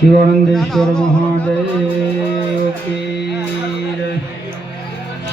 શિવાનંદેશ્વર મહાદેવ કી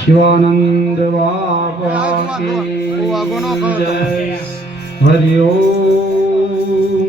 શિવાનંદ બાપા કી જય. હરિ ઓમ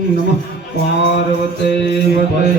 નમઃ. પાર્વતે મતે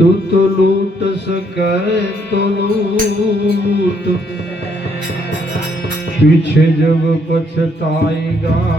તું તો લૂટ સકાય તો લૂટ. પીછે જબ પછતાયગા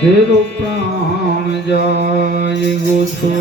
તેરો પ્રાણ જાય ગો તો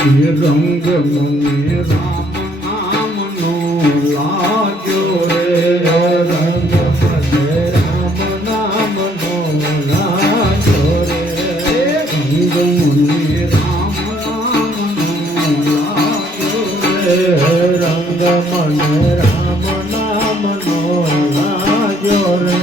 રંગ મને રામ નામનો લાગ્યો રે રંગ મને રામ નામનો લાગ્યો રે રંગ મને રામ નામનો લાગ્યો રે રંગ મને રામ નામનો લાગ્યો રે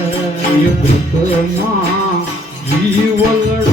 ભૂતમાં જીવલડ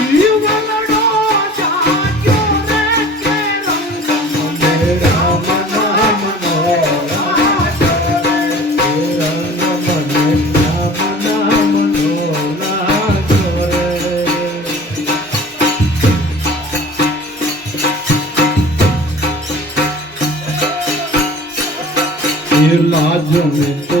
લાજ મે તો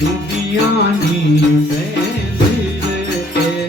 દુનિયાની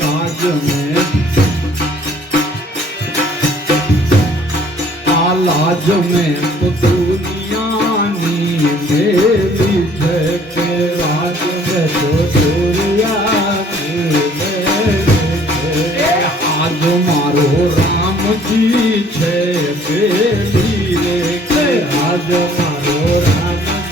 લાજ મે આ લાજ મે તો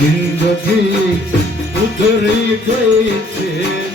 જિંદગી ઉતરી ગઈ છે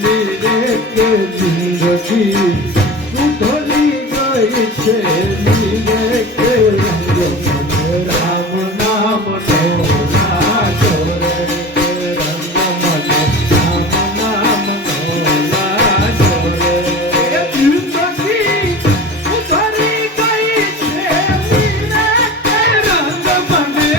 નિરેક જિંદગી ઉતરી ગઈ છે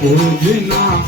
ભોજના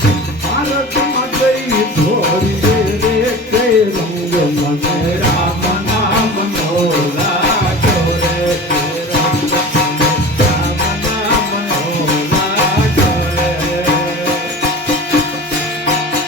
ભારતમાં જઈ ધોરી રે કે રંગ મને રામ નામ નોલા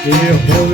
એ હોય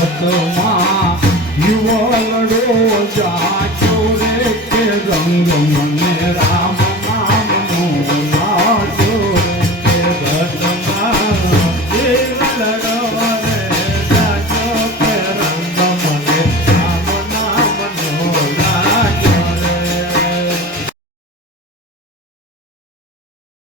ભારતમાં યુવા લડો જાચો રે કે રંગમાં